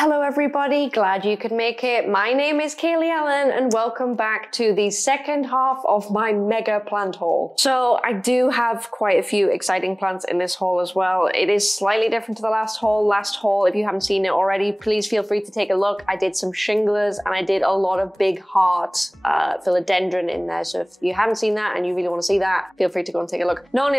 Hello, everybody. Glad you could make it. My name is Kaylee Ellen, and welcome back to the second half of my mega plant haul. So, I do have quite a few exciting plants in this haul as well. It is slightly different to the last haul. Last haul, if you haven't seen it already, please feel free to take a look. I did some shinglers and I did a lot of big heart uh, philodendron in there. So, if you haven't seen that and you really want to see that, feel free to go and take a look. Not only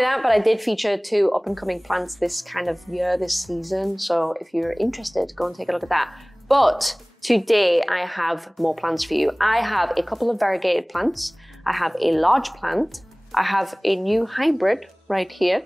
that, but I did feature two up and coming plants this kind of year, this season. So, if you're interested, go and take a look at that. But today I have more plants for you. I have a couple of variegated plants. I have a large plant. I have a new hybrid right here.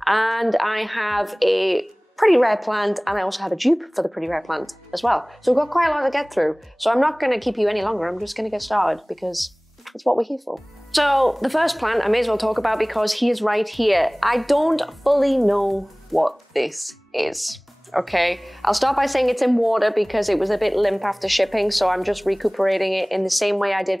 And I have a pretty rare plant and I also have a dupe for the pretty rare plant as well. So we've got quite a lot to get through. So I'm not gonna keep you any longer. I'm just gonna get started because it's what we're here for. So the first plant I may as well talk about because he is right here. I don't fully know what this is okay? I'll start by saying it's in water because it was a bit limp after shipping, so I'm just recuperating it in the same way I did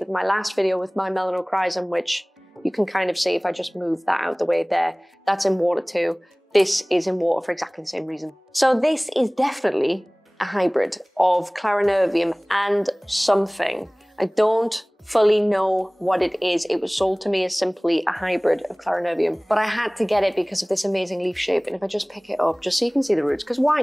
with my last video with my melanochrysum, which you can kind of see if I just move that out the way there. That's in water too. This is in water for exactly the same reason. So this is definitely a hybrid of Clarinervium and something. I don't fully know what it is. It was sold to me as simply a hybrid of Clarinervium, but I had to get it because of this amazing leaf shape. And if I just pick it up, just so you can see the roots, because why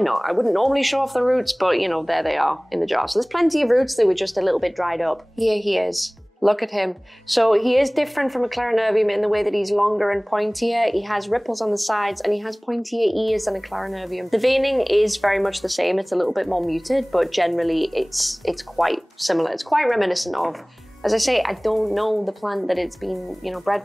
not? I wouldn't normally show off the roots, but you know, there they are in the jar. So there's plenty of roots. They were just a little bit dried up. Here he is. Look at him. So he is different from a Clarinervium in the way that he's longer and pointier. He has ripples on the sides and he has pointier ears than a Clarinervium. The veining is very much the same. It's a little bit more muted, but generally it's it's quite similar. It's quite reminiscent of as I say, I don't know the plant that it's been, you know, bred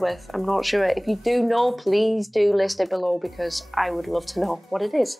with. I'm not sure. If you do know, please do list it below because I would love to know what it is.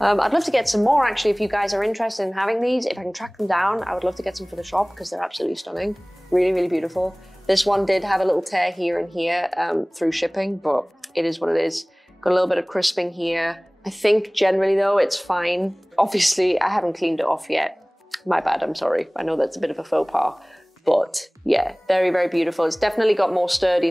Um, I'd love to get some more actually if you guys are interested in having these. If I can track them down, I would love to get some for the shop because they're absolutely stunning. Really, really beautiful. This one did have a little tear here and here um, through shipping, but it is what it is. Got a little bit of crisping here. I think generally though, it's fine. Obviously, I haven't cleaned it off yet. My bad, I'm sorry. I know that's a bit of a faux pas. But yeah, very, very beautiful. It's definitely got more sturdy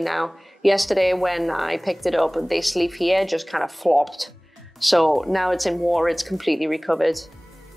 now. Yesterday when I picked it up, this leaf here just kind of flopped. So now it's in water, it's completely recovered.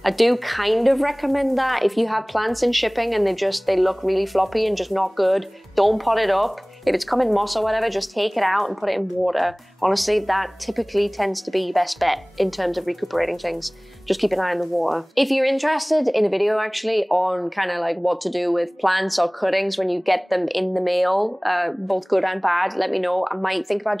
I do kind of recommend that if you have plants in shipping and they just, they look really floppy and just not good, don't pot it up. If it's come in moss or whatever, just take it out and put it in water. Honestly, that typically tends to be your best bet in terms of recuperating things just keep an eye on the water. If you're interested in a video actually on kind of like what to do with plants or cuttings when you get them in the mail, uh, both good and bad, let me know. I might think about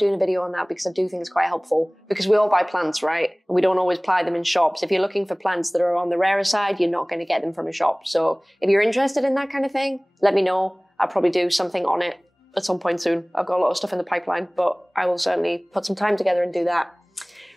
doing a video on that because I do think it's quite helpful because we all buy plants, right? And we don't always buy them in shops. If you're looking for plants that are on the rarer side, you're not going to get them from a shop. So if you're interested in that kind of thing, let me know. I'll probably do something on it at some point soon. I've got a lot of stuff in the pipeline, but I will certainly put some time together and do that.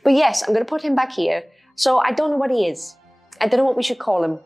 But yes, I'm going to put him back here so I don't know what he is. I don't know what we should call him,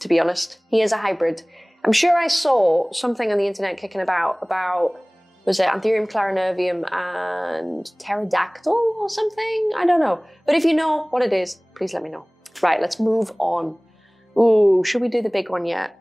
to be honest. He is a hybrid. I'm sure I saw something on the internet kicking about, about, was it Anthurium clarinervium and pterodactyl or something? I don't know. But if you know what it is, please let me know. Right, let's move on. Ooh, should we do the big one yet?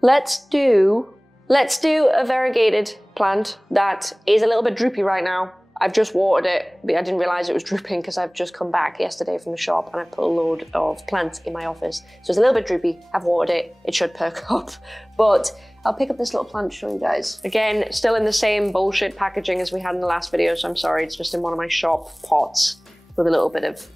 Let's do, let's do a variegated plant that is a little bit droopy right now. I've just watered it, but I didn't realize it was drooping because I've just come back yesterday from the shop and I put a load of plants in my office. So it's a little bit droopy. I've watered it. It should perk up. But I'll pick up this little plant to show you guys. Again, still in the same bullshit packaging as we had in the last video, so I'm sorry. It's just in one of my shop pots with a little bit of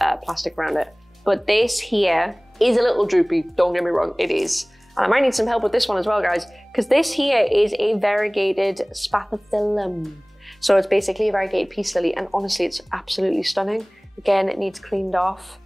uh, plastic around it. But this here is a little droopy. Don't get me wrong, it is. And I might need some help with this one as well, guys, because this here is a variegated spathiphyllum. So it's basically a variegated peace lily and honestly it's absolutely stunning. Again, it needs cleaned off.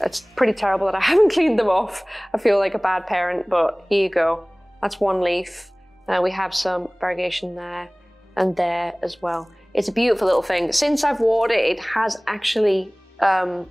It's pretty terrible that I haven't cleaned them off. I feel like a bad parent, but here you go. That's one leaf. Uh, we have some variegation there and there as well. It's a beautiful little thing. Since I've watered it, it has actually, um,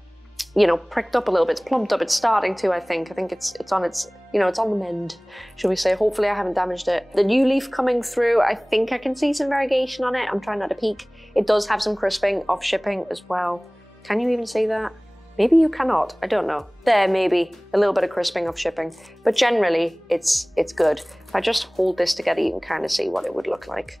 you know, pricked up a little bit. It's plumped up. It's starting to, I think. I think it's it's on its you know, it's on the mend, should we say. Hopefully I haven't damaged it. The new leaf coming through, I think I can see some variegation on it. I'm trying not to peek. It does have some crisping off shipping as well. Can you even see that? Maybe you cannot, I don't know. There, maybe, a little bit of crisping of shipping. But generally, it's, it's good. If I just hold this together, you can kind of see what it would look like.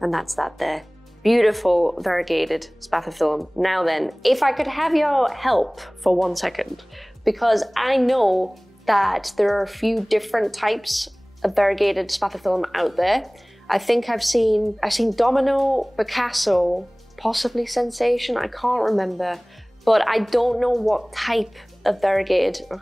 And that's that there. Beautiful variegated spathiphyllum. Now then, if I could have your help for one second, because I know that there are a few different types of variegated spathiphyllum out there. I think I've seen I've seen Domino, Picasso, possibly Sensation, I can't remember, but I don't know what type of variegated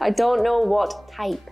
I don't know what type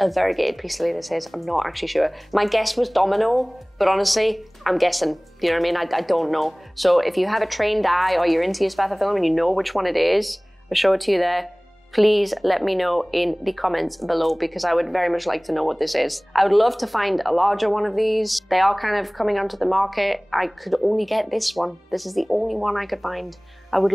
of variegated spathiphyllum this says, I'm not actually sure. My guess was Domino, but honestly, I'm guessing. You know what I mean? I, I don't know. So if you have a trained eye or you're into your spathiphyllum and you know which one it is, I'll show it to you there. Please let me know in the comments below because I would very much like to know what this is. I would love to find a larger one of these. They are kind of coming onto the market. I could only get this one. This is the only one I could find. I would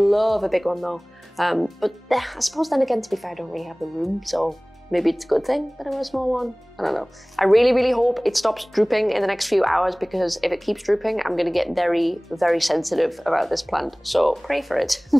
love a big one though. Um, but I suppose then again, to be fair, I don't really have the room, so maybe it's a good thing that I am a small one. I don't know. I really, really hope it stops drooping in the next few hours because if it keeps drooping, I'm gonna get very, very sensitive about this plant. So pray for it.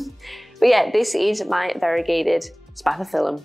but yeah, this is my variegated spathiphyllum.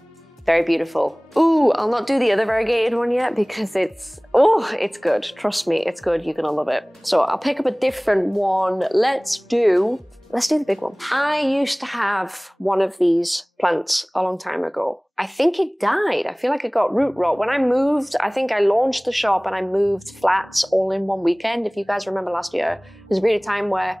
Very beautiful. Ooh, I'll not do the other variegated one yet because it's, oh, it's good. Trust me, it's good. You're gonna love it. So I'll pick up a different one. Let's do Let's do the big one. I used to have one of these plants a long time ago. I think it died. I feel like it got root rot. When I moved, I think I launched the shop and I moved flats all in one weekend. If you guys remember last year, there's a period of time where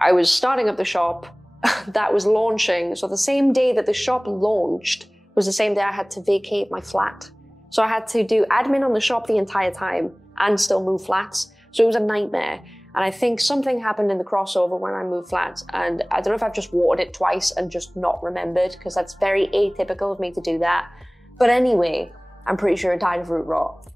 I was starting up the shop, that was launching. So the same day that the shop launched was the same day I had to vacate my flat. So I had to do admin on the shop the entire time and still move flats. So it was a nightmare. And I think something happened in the crossover when I moved flats. And I don't know if I've just watered it twice and just not remembered, because that's very atypical of me to do that. But anyway, I'm pretty sure it died of root rot.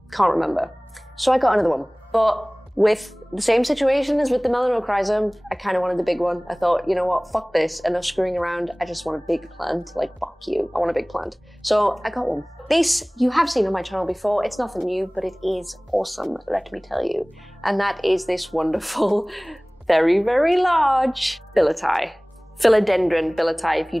Can't remember. So I got another one. But with the same situation as with the melanochrysum, I kind of wanted the big one. I thought, you know what, fuck this, enough screwing around. I just want a big plant. Like, fuck you. I want a big plant. So I got one. This you have seen on my channel before. It's nothing new, but it is awesome, let me tell you and that is this wonderful, very, very large billieti. Philodendron billieti, if you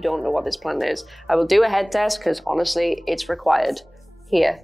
don't know what this plant is. I will do a head test because honestly, it's required. Here,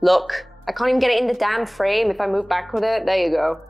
look, I can't even get it in the damn frame. If I move back with it, there you go.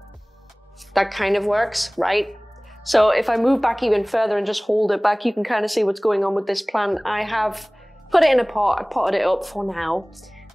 That kind of works, right? So if I move back even further and just hold it back, you can kind of see what's going on with this plant. I have put it in a pot, I potted it up for now.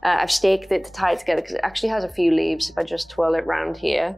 Uh, I've staked it to tie it together because it actually has a few leaves if I just twirl it around here.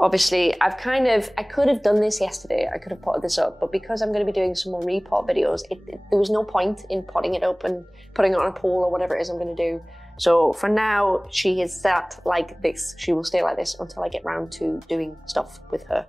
Obviously, I've kind of, I could have done this yesterday. I could have potted this up, but because I'm going to be doing some more repot videos, it, it, there was no point in potting it up and putting it on a pole or whatever it is I'm going to do. So for now, she is sat like this. She will stay like this until I get round to doing stuff with her.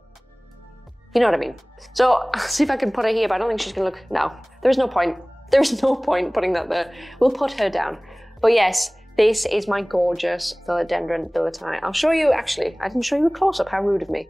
You know what I mean? So I'll see if I can put her here, but I don't think she's going to look, no, there's no point. There's no point putting that there. We'll put her down. But yes, this is my gorgeous philodendron billieti. I'll show you, actually, I didn't show you a close-up, how rude of me.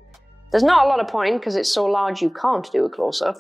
There's not a lot of point because it's so large you can't do a close-up.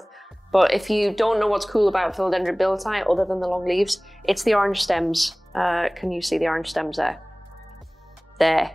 But if you don't know what's cool about philodendron billieti other than the long leaves, it's the orange stems. Uh, can you see the orange stems there? There,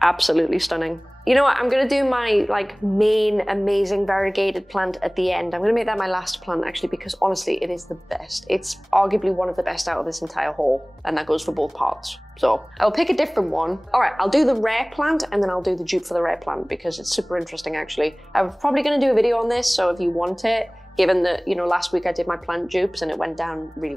absolutely stunning. You know what, I'm gonna do my like main amazing variegated plant at the end. I'm gonna make that my last plant actually because honestly, it is the best. It's arguably one of the best out of this entire haul and that goes for both parts. So I'll pick a different one. All right, I'll do the rare plant and then I'll do the dupe for the rare plant because it's super interesting actually. I'm probably gonna do a video on this, so if you want it, given that, you know, last week I did my plant dupes and it went down really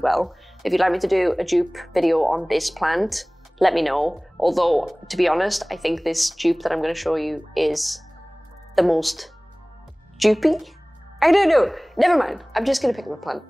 well. If you'd like me to do a dupe video on this plant, let me know. Although, to be honest, I think this dupe that I'm going to show you is the most dupey. I don't know. Never mind. I'm just going to pick up a plant.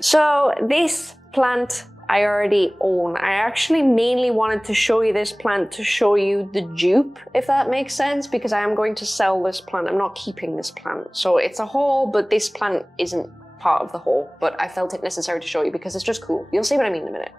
So this plant I already own. I actually mainly wanted to show you this plant to show you the dupe, if that makes sense, because I am going to sell this plant. I'm not keeping this plant. So it's a haul, but this plant isn't part of the haul, but I felt it necessary to show you because it's just cool. You'll see what I mean in a minute.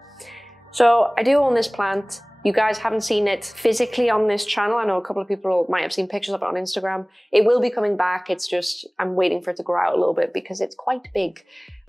So I do own this plant. You guys haven't seen it physically on this channel. I know a couple of people might have seen pictures of it on Instagram. It will be coming back. It's just, I'm waiting for it to grow out a little bit because it's quite big.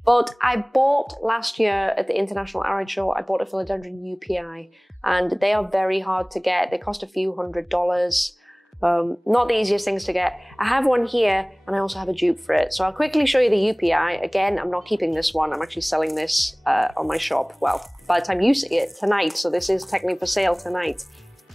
But I bought last year at the International Aroid Show, I bought a philodendron joepii and they are very hard to get. They cost a few hundred dollars. Um, not the easiest things to get. I have one here and I also have a dupe for it. So I'll quickly show you the joepii. Again, I'm not keeping this one. I'm actually selling this uh, on my shop. Well, by the time you see it tonight, so this is technically for sale tonight.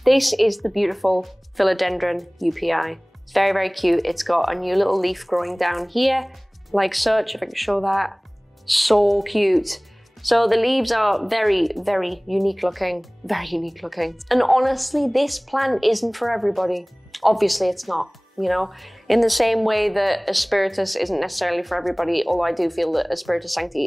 This is the beautiful philodendron joepii. It's very, very cute. It's got a new little leaf growing down here like such, if I can show that. So cute. So the leaves are very, very unique looking, very unique looking. And honestly, this plant isn't for everybody. Obviously it's not, you know? In the same way that a Spiritus isn't necessarily for everybody, although I do feel that a Spiritus sancti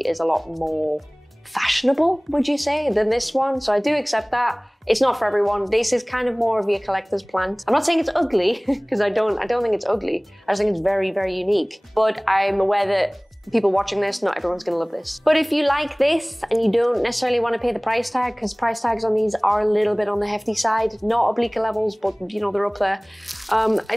is a lot more fashionable, would you say, than this one. So I do accept that. It's not for everyone. This is kind of more of a collector's plant. I'm not saying it's ugly, because I don't, I don't think it's ugly. I just think it's very, very unique. But I'm aware that people watching this, not everyone's gonna love this. But if you like this and you don't necessarily want to pay the price tag, because price tags on these are a little bit on the hefty side, not obliqua levels, but you know, they're up there. Um, I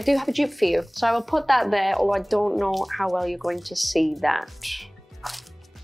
do have a dupe for you. So I will put that there, although I don't know how well you're going to see that.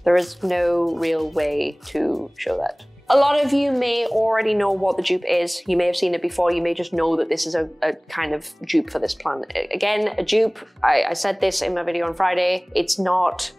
There is no real way to show that. A lot of you may already know what the dupe is. You may have seen it before. You may just know that this is a, a kind of dupe for this plant. Again, a dupe, I, I said this in my video on Friday, it's not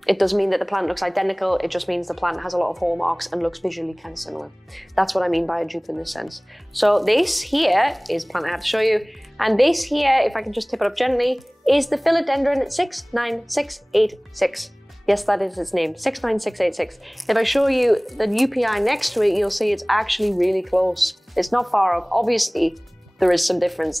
it doesn't mean that the plant looks identical, it just means the plant has a lot of hallmarks and looks visually kind of similar. That's what I mean by a dupe in this sense. So this here is plant I have to show you. And this here, if I can just tip it up gently, is the Philodendron 69686. Yes, that is its name, 69686. If I show you the joepii next to it, you'll see it's actually really close. It's not far off. Obviously, there is some difference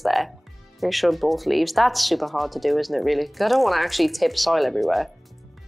there. Make sure both leaves. That's super hard to do, isn't it, really? I don't want to actually tip soil everywhere.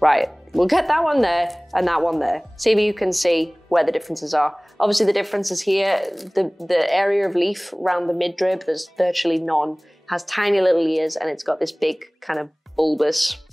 Right, we'll get that one there and that one there. See if you can see where the differences are. Obviously the differences here, the, the area of leaf around the midrib, there's virtually none, has tiny little ears and it's got this big kind of bulbous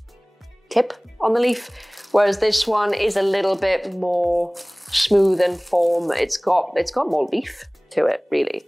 tip on the leaf, whereas this one is a little bit more smooth in form. It's got, it's got more leaf to it, really.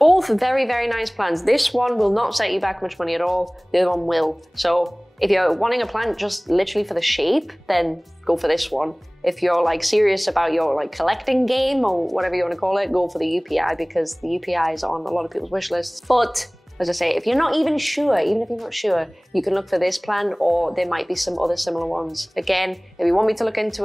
Both very, very nice plants. This one will not set you back much money at all. The other one will. So if you're wanting a plant just literally for the shape, then go for this one. If you're like serious about your like collecting game or whatever you want to call it, go for the joepii because the joepii is on a lot of people's wish lists. But as I say, if you're not even sure, even if you're not sure, you can look for this plant or there might be some other similar ones. Again, if you want me to look into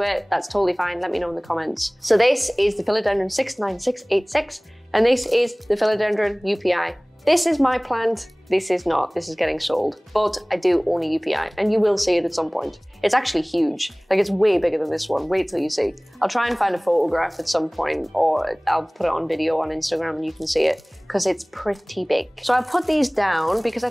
it, that's totally fine. Let me know in the comments. So this is the Philodendron 69686 and this is the Philodendron joepii. This is my plant, this is not, this is getting sold. But I do own a joepii and you will see it at some point. It's actually huge, like it's way bigger than this one, wait till you see. I'll try and find a photograph at some point or I'll put it on video on Instagram and you can see it because it's pretty big. So I put these down because I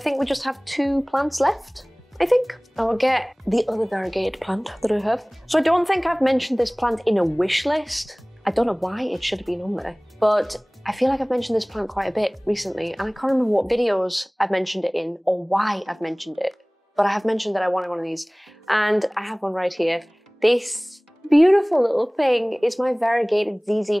think we just have two plants left. I think. I will get the other variegated plant that I have. So I don't think I've mentioned this plant in a wish list. I don't know why it should have been on there, but I feel like I've mentioned this plant quite a bit recently, and I can't remember what videos I've mentioned it in or why I've mentioned it, but I have mentioned that I wanted one of these, and I have one right here. This beautiful little thing is my variegated ZZ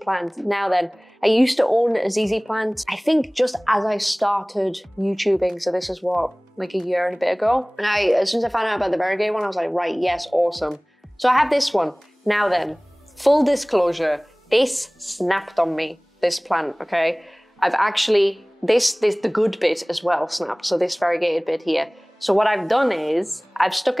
plant. Now then, I used to own a ZZ plant, I think just as I started YouTubing, so this is what, like a year and a bit ago. And I, as soon as I found out about the variegated one, I was like, right, yes, awesome. So I have this one. Now then, full disclosure, this snapped on me this plant, okay? I've actually, this, this, the good bit as well snapped, so this variegated bit here. So what I've done is, I've stuck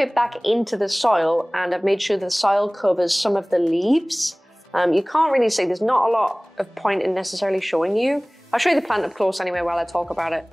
it back into the soil and I've made sure the soil covers some of the leaves. Um, you can't really see, there's not a lot of point in necessarily showing you. I'll show you the plant up close anyway while I talk about it.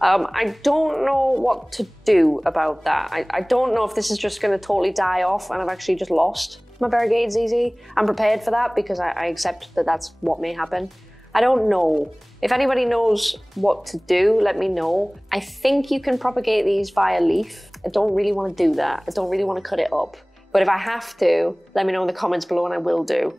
Um, I don't know what to do about that. I, I don't know if this is just going to totally die off and I've actually just lost my variegated ZZ. I'm prepared for that because I, I accept that that's what may happen. I don't know. If anybody knows what to do, let me know. I think you can propagate these via leaf. I don't really want to do that. I don't really want to cut it up. But if I have to, let me know in the comments below and I will do.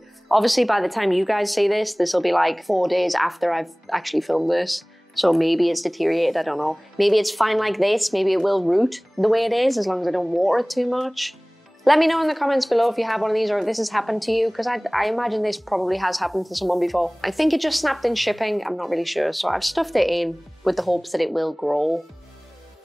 Obviously, by the time you guys see this, this will be like four days after I've actually filmed this. So maybe it's deteriorated, I don't know. Maybe it's fine like this, maybe it will root the way it is, as long as I don't water it too much. Let me know in the comments below if you have one of these or if this has happened to you, because I, I, imagine this probably has happened to someone before. I think it just snapped in shipping, I'm not really sure. So I've stuffed it in with the hopes that it will grow.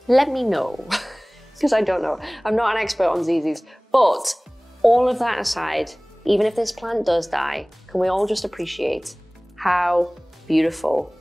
Let me know, because I don't know. I'm not an expert on ZZs, but all of that aside, even if this plant does die, can we all just appreciate how beautiful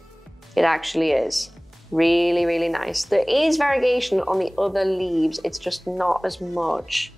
it actually is? Really, really nice. There is variegation on the other leaves, it's just not as much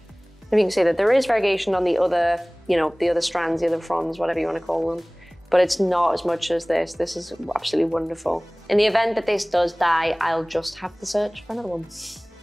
you can see that there is variegation on the other, you know, the other strands, the other fronds, whatever you want to call them, but it's not as much as this. This is absolutely wonderful. In the event that this does die, I'll just have to search for another one.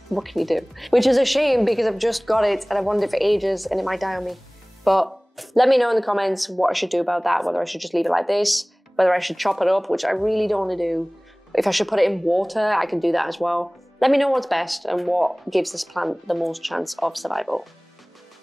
what can you do? Which is a shame because I've just got it and I've wanted it for ages and it might die on me. But let me know in the comments what I should do about that, whether I should just leave it like this, whether I should chop it up, which I really don't want to do. If I should put it in water, I can do that as well. Let me know what's best and what gives this plant the most chance of survival.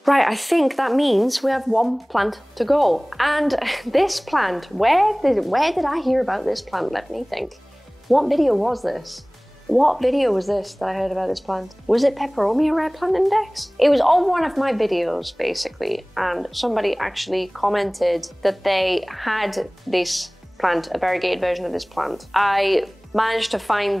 Right, I think that means we have one plant to go. And this plant, where did, where did I hear about this plant? Let me think. What video was this? What video was this that I heard about this plant? Was it Peperomia Rare Plant Index? It was on one of my videos, basically, and somebody actually commented that they had this plant, a variegated version of this plant. I managed to find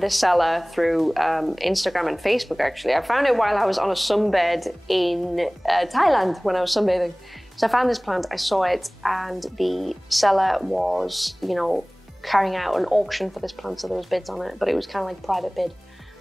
the seller through um, Instagram and Facebook, actually. I found it while I was on a sunbed in uh, Thailand when I was sunbathing. So I found this plant, I saw it, and the seller was, you know, carrying out an auction for this plant, so there was bids on it, but it was kind of like private bid.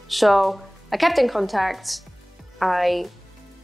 So I kept in contact, I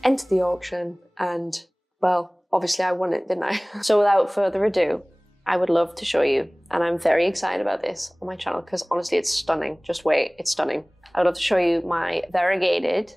entered the auction, and well, obviously I won it, didn't I? so without further ado, I would love to show you, and I'm very excited about this on my channel because honestly, it's stunning. Just wait, it's stunning. I would love to show you my variegated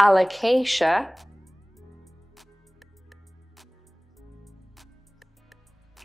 alocasia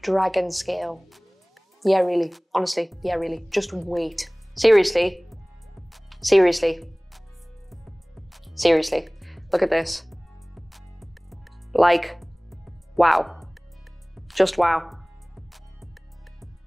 dragon scale. Yeah, really. Honestly, yeah, really. Just wait. Seriously. Seriously. Seriously. Look at this. Like, wow. Just wow.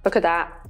Look at that.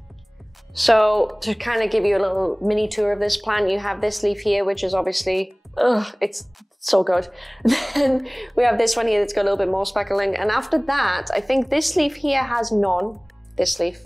So to kind of give you a little mini tour of this plant, you have this leaf here, which is obviously, ugh, it's so good. then we have this one here that's got a little bit more speckling. And after that, I think this leaf here has none, this leaf.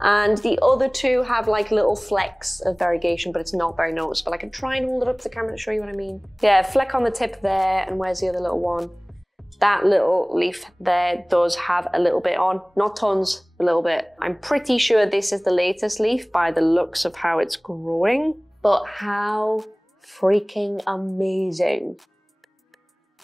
And the other two have like little flecks of variegation, but it's not very noticeable. I can try and hold it up to the camera to show you what I mean. Yeah, fleck on the tip there, and where's the other little one? That little leaf there does have a little bit on, not tons, a little bit. I'm pretty sure this is the latest leaf by the looks of how it's growing, but how freaking amazing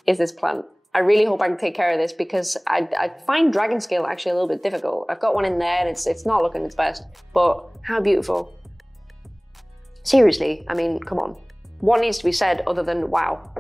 is this plant? I really hope I can take care of this because I, I find dragon scale actually a little bit difficult. I've got one in there and it's, it's not looking its best, but how beautiful. Seriously, I mean, come on. What needs to be said other than wow,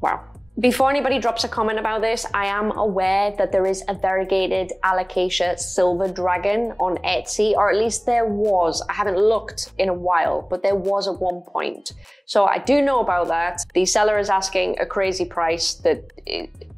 wow. Before anybody drops a comment about this, I am aware that there is a variegated Alocasia Silver Dragon on Etsy, or at least there was. I haven't looked in a while, but there was at one point. So I do know about that. The seller is asking a crazy price that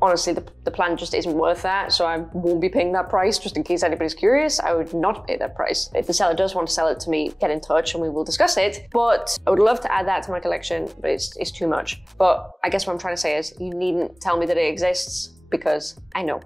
honestly the, the plant just isn't worth that. So I won't be paying that price just in case anybody's curious. I would not pay that price. If the seller does want to sell it to me, get in touch and we will discuss it. But I would love to add that to my collection, but it's, it's too much. But I guess what I'm trying to say is you needn't tell me that it exists because I know.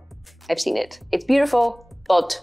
I've seen it. It's beautiful, but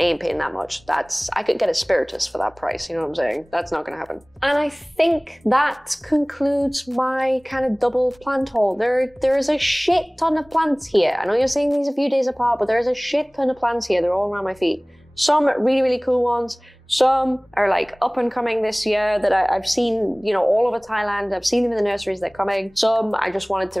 Ain't paying that much. That's I could get a spiritus for that price, you know what I'm saying? That's not gonna happen. And I think that concludes my kind of double plant haul. There there is a shit ton of plants here. I know you're seeing these a few days apart, but there is a shit ton of plants here. They're all around my feet. Some really, really cool ones. Some are like up and coming this year that I, have seen, you know, all over Thailand. I've seen them in the nurseries, they're coming. Some I just wanted to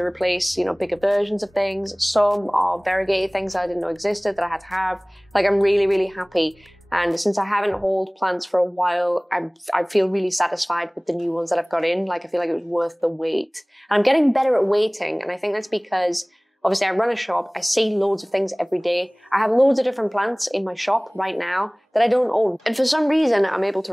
replace, you know, bigger versions of things. Some are variegated things I didn't know existed that I had to have. Like I'm really, really happy. And since I haven't hauled plants for a while, I'm, I feel really satisfied with the new ones that I've got in. Like I feel like it was worth the wait. And I'm getting better at waiting. And I think that's because Obviously, I run a shop. I see loads of things every day. I have loads of different plants in my shop right now that I don't own. And for some reason, I'm able to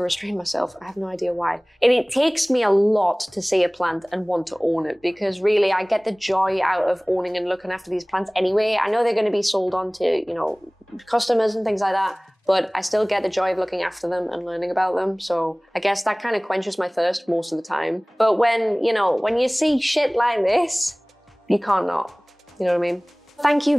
restrain myself. I have no idea why. And it takes me a lot to see a plant and want to own it because really I get the joy out of owning and looking after these plants anyway. I know they're going to be sold on to, you know, customers and things like that but I still get the joy of looking after them and learning about them. So I guess that kind of quenches my thirst most of the time. But when, you know, when you see shit like this, you can't not. You know what I mean? Thank you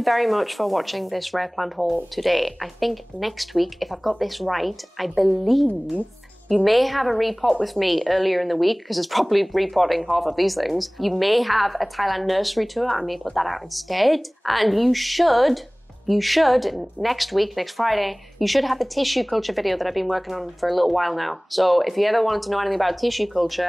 very much for watching this rare plant haul today. I think next week, if I've got this right, I believe you may have a repot with me earlier in the week because it's probably repotting half of these things. You may have a Thailand nursery tour. I may put that out instead. And you should, you should, next week, next Friday, you should have the tissue culture video that I've been working on for a little while now. So if you ever wanted to know anything about tissue culture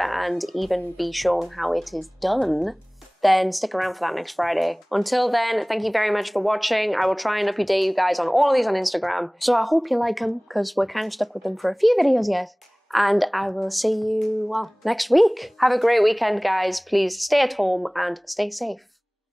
and even be shown how it is done, then stick around for that next Friday. Until then, thank you very much for watching. I will try and update you guys on all of these on Instagram. So I hope you like them because we're kind of stuck with them for a few videos yet. and I will see you, well, next week. Have a great weekend, guys. Please stay at home and stay safe.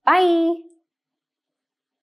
Bye.